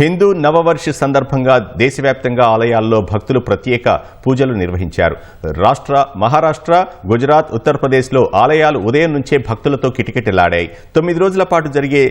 హిందూ నవవర్ష సందర్భంగా దేశవ్యాప్తంగా ఆలయాల్లో భక్తులు ప్రత్యేక పూజలు నిర్వహించారు. రాష్ట్ర మహారాష్ట్ర గుజరాత్ ఉత్తరప్రదేశ్లో ఆలయాలు ఉదయం నుంచే భక్తులతో కిటకిటలాడాయి. తొమ్మిది రోజుల పాటు జరిగే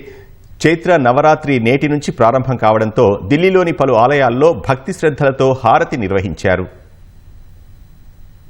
చైత్ర నవరాత్రి నేటి నుంచి ప్రారంభం కావడంతో ఢిల్లీలోని పలు ఆలయాల్లో భక్తి శ్రద్ధలతో హారతి నిర్వహించారు.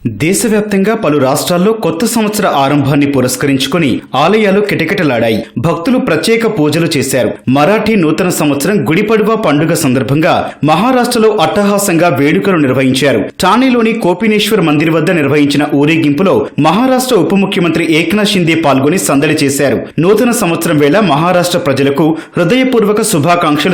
దేశవ్యాప్తంగా పలు రాష్ట్రాల్లో కొత్త సంవత్సర ఆరంభాన్ని పురస్కరించుకుని ఆలయాలు కిటకిటలాడాయి. భక్తులు ప్రత్యేక పూజలు చేశారు. మరాఠీ నూతన సంవత్సరం గుడిపడువ పండుగ సందర్భంగా మహారాష్ట్రలో అట్టహాసంగా వేడుకలు నిర్వహించారు. ఠాణేలోని కోపినేశ్వర్ మందిర్ వద్ద నిర్వహించిన ఊరేగింపులో మహారాష్ట్ర ఉప ముఖ్యమంత్రి ఏక్నాథ్ షిందే పాల్గొని సందడి చేశారు. నూతన సంవత్సరం వేళ మహారాష్ట్ర ప్రజలకు హృదయపూర్వక శుభాకాంక్షలు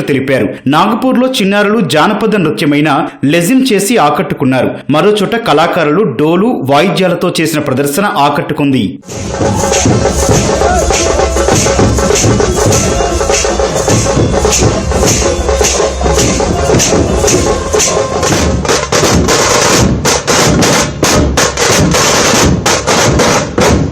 తెలిపారు. నాగపూర్లో చిన్నారులు జానపద నృత్యమైన లెజిం చేసి ఆకట్టుకున్నారు. మరోచోట కళాకారులు డోలు వాయిద్యాలతో చేసిన ప్రదర్శన ఆకట్టుకుంది.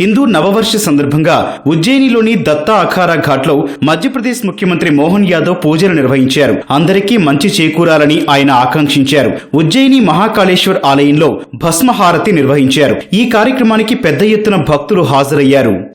హిందూ నవవర్ష సందర్భంగా ఉజ్జయినిలోని దత్తా అఖారా ఘాట్లో మధ్యప్రదేశ్ ముఖ్యమంత్రి మోహన్ యాదవ్ పూజలు నిర్వహించారు. అందరికీ మంచి చేకూరాలని ఆయన ఆకాంక్షించారు. ఉజ్జయిని మహాకాళేశ్వర్ ఆలయంలో భస్మహారతి నిర్వహించారు. ఈ కార్యక్రమానికి పెద్ద ఎత్తున భక్తులు హాజరయ్యారు.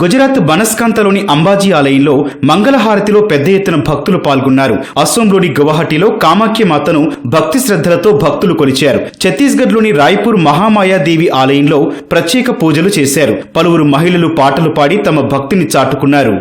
గుజరాత్ బనస్కాంతలోని అంబాజీ ఆలయంలో మంగళహారతిలో పెద్ద ఎత్తున భక్తులు పాల్గొన్నారు. అస్సోంలోని గువాహటిలో కామాఖ్య మాతను భక్తి శ్రద్ధలతో భక్తులు కొలిచారు. ఛత్తీస్గఢ్లోని రాయ్పూర్ మహామాయాదేవి ఆలయంలో ప్రత్యేక పూజలు చేశారు. పలువురు మహిళలు పాటలు పాడి తమ భక్తిని చాటుకున్నారు.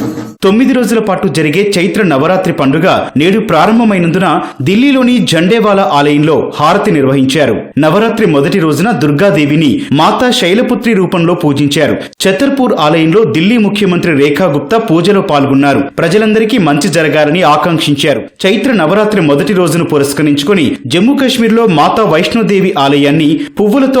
తొమ్మిది రోజుల పాటు జరిగే చైత్ర నవరాత్రి పండుగ నేడు ప్రారంభమైనందున ఢిల్లీలోని జండేవాలా ఆలయంలో హారతి నిర్వహించారు. నవరాత్రి మొదటి రోజున దుర్గాదేవిని మాతా శైలపుత్రి రూపంలో పూజించారు. ఛతర్పూర్ ఆలయంలో ఢిల్లీ ముఖ్యమంత్రి రేఖా గుప్తా పూజలో పాల్గొన్నారు. ప్రజలందరికీ మంచి జరగాలని ఆకాంక్షించారు. చైత్ర నవరాత్రి మొదటి రోజును పురస్కరించుకుని జమ్మూ కాశ్మీర్లో మాతా వైష్ణోదేవి ఆలయాన్ని పువ్వులతో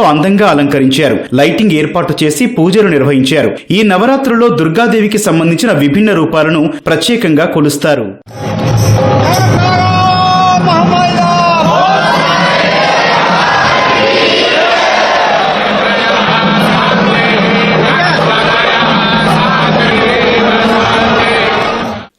అందంగా అలంకరించారు. లైటింగ్ ఏర్పాటు చేసి పూజలు నిర్వహించారు. ఈ నవరాత్రుల్లో దుర్గాదేవికి సంబంధించిన విభిన్న రూపాలను ప్రత్యేకంగా కొలుస్తారు.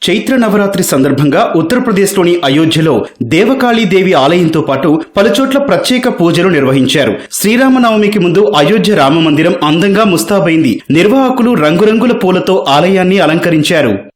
చైత్ర నవరాత్రి సందర్భంగా ఉత్తరప్రదేశ్లోని అయోధ్యలో దేవకాళీదేవి ఆలయంతో పాటు పలుచోట్ల ప్రత్యేక పూజలు నిర్వహించారు. శ్రీరామనవమికి ముందు అయోధ్య రామ మందిరం అందంగా ముస్తాబైంది. నిర్వాహకులు రంగురంగుల పూలతో ఆలయాన్ని అలంకరించారు.